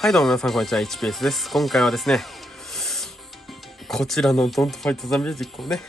はいどうも皆さんこんにちは。HPS です。今回はですねこちらの Don't Fight the Music をね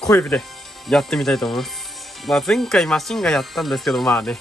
小指でやってみたいと思います。まあ前回マシンがやったんですけどまあね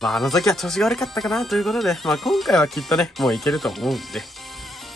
まああの時は調子が悪かったかなということでまあ今回はきっとねもういけると思うんで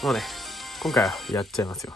もうね今回はやっちゃいますよ。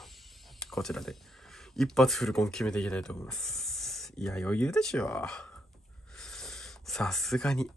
こちらで一発フルコン決めていきたいと思います。いや余裕でしょさすがに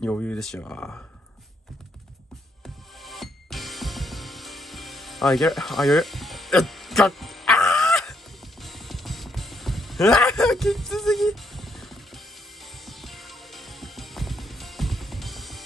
余裕でしょあ、いける。あ、余裕。えっかっあー あーきつす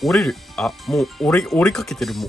ぎ折れる。あ、もう、折れ、折れかけてる、も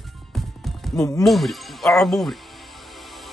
う。もう、もう無理。ああ、もう無理。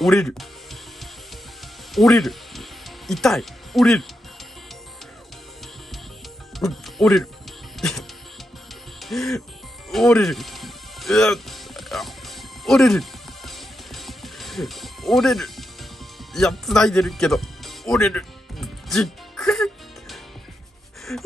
折れる。折れる。痛い。折れる。う折れる。折れる。うわ折れる。折れる。いや、繋いでるけど、折れる。じっくり。うわー。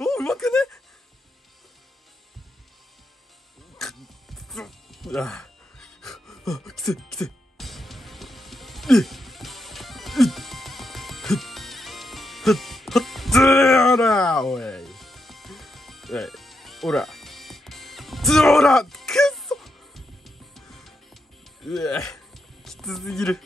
お、うまくね。くっああ、きつい、きつい。えっ、ふっ、ふっ、ずーらおい。おい、おら。ずーらくっうわきつすぎる。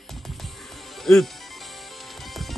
えっ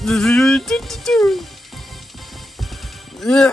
ううちょちょちょいや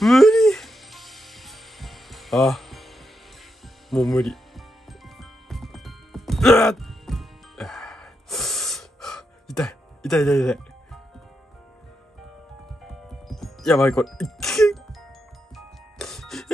無理。あもう無理。うわ痛い痛い痛い痛い。やばいこれ。あ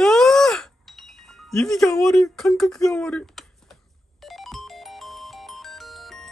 あ指が終わる。感覚が終わる。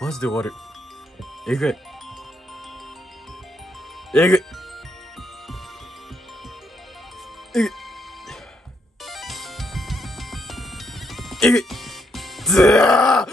マジで終わる。えぐい。えぐい。えぐい。えぐい。ずーオ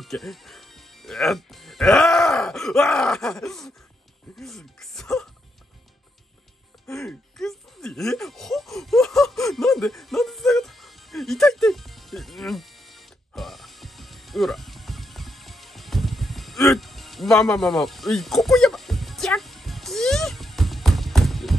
ッケー。ああああくそ。くっえ？ほ？ほ？なんで？なんで？まあまあまあまあ。ここやばジャッキ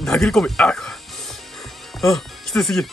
ー殴り込めああきつすぎる。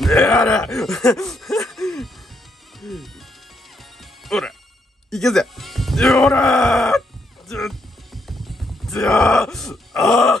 ねえあらほら。いけぜ。ほらずずあああああ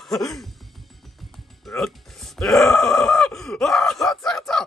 あつった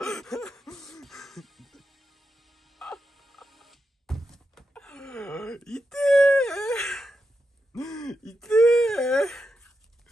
いてーいて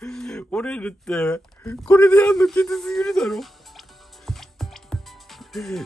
ー折れるって。これでやんのきつすぎるだろ。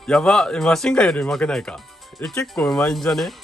やば。マシンガンより上手くないか。え結構うまいんじゃね？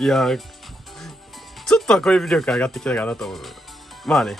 いやちょっとは小指力上がってきたかなと思う。まあね。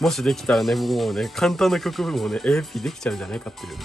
もしできたらねもうね簡単な曲もね AP できちゃうんじゃないかっていう。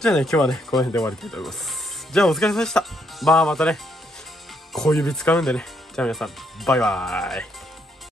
じゃあね今日はねこの辺で終わりたいと思います。じゃあお疲れ様でした。まあまたね。小指使うんでね。じゃあ皆さんバイバーイ。